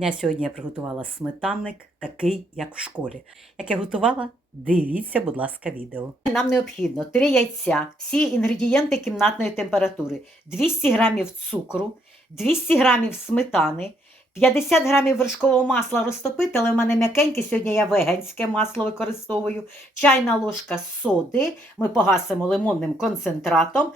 дня сьогодні я приготувала сметанник, такий, як в школі. Як я готувала, дивіться, будь ласка, відео. Нам необхідно 3 яйця, всі інгредієнти кімнатної температури, 200 грамів цукру, 200 грамів сметани, 50 грамів вершкового масла розтопити, але в мене м'якеньке, сьогодні я веганське масло використовую, чайна ложка соди, ми погасимо лимонним концентратом,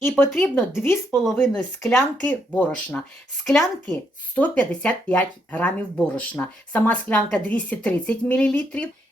і потрібно 2,5 склянки борошна. Склянки 155 грамів борошна. Сама склянка 230 мл,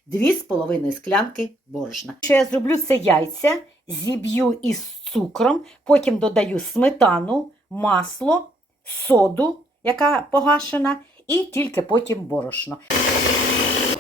2,5 склянки борошна. Що я зроблю, це яйця, зіб'ю із цукром, потім додаю сметану, масло, соду, яка погашена, і тільки потім борошно.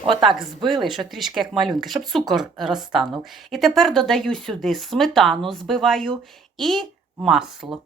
Отак збили, що трішки як малюнки, щоб цукор розтанув. І тепер додаю сюди сметану, збиваю і масло.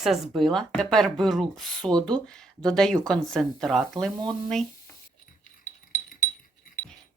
Це збила. Тепер беру соду, додаю концентрат лимонний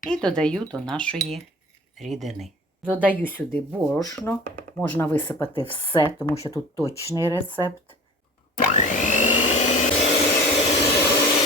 і додаю до нашої рідини. Додаю сюди борошно, можна висипати все, тому що тут точний рецепт.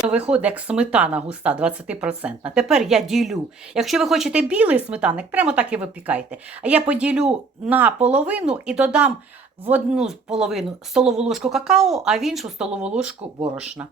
Виходить як сметана густа, 20%. Тепер я ділю. Якщо ви хочете білий сметанник, прямо так і випікайте. А я поділю на половину і додам в одну половину столову ложку какао, а в іншу столову ложку борошна.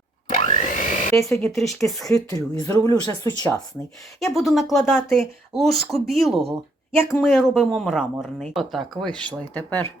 Я сьогодні трішки схитрю і зроблю вже сучасний. Я буду накладати ложку білого, як ми робимо мраморний. Отак вийшло і тепер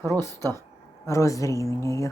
просто розрівнюю.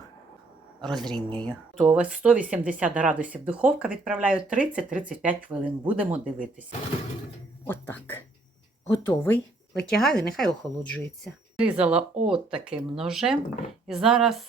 Розрівнюю. То ось 180 градусів духовка відправляю 30-35 хвилин. Будемо дивитися. Отак. Готовий. Витягаю, нехай охолоджується. Різала от таким ножем і зараз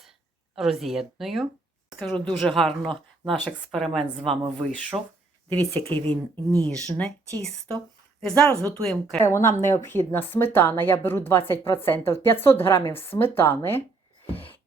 роз'єдную. Скажу, дуже гарно наш експеримент з вами вийшов. Дивіться, який він ніжне тісто. Зараз готуємо крему. Нам необхідна сметана. Я беру 20%, 500 грамів сметани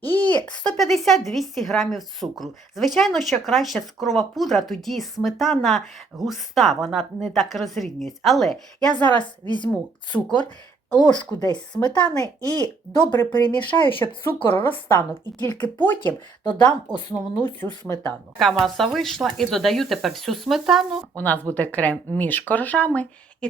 і 150-200 грамів цукру. Звичайно, що краще цукрова пудра, тоді сметана густа, вона не так розріднюється. Але я зараз візьму цукор, ложку десь сметани і добре перемішаю, щоб цукор розтанув. І тільки потім додам основну цю сметану. Така маса вийшла і додаю тепер всю сметану. У нас буде крем між коржами і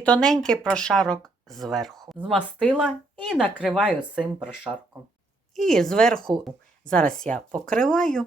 тоненький прошарок зверху. Змастила і накриваю цим прошарком. І зверху зараз я покриваю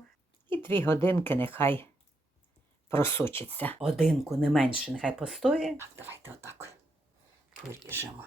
і дві годинки нехай просочиться. Годинку не менше, нехай постоє. Так, давайте отак поріжемо.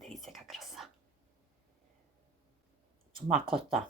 Дивіться, яка краса. Смакота.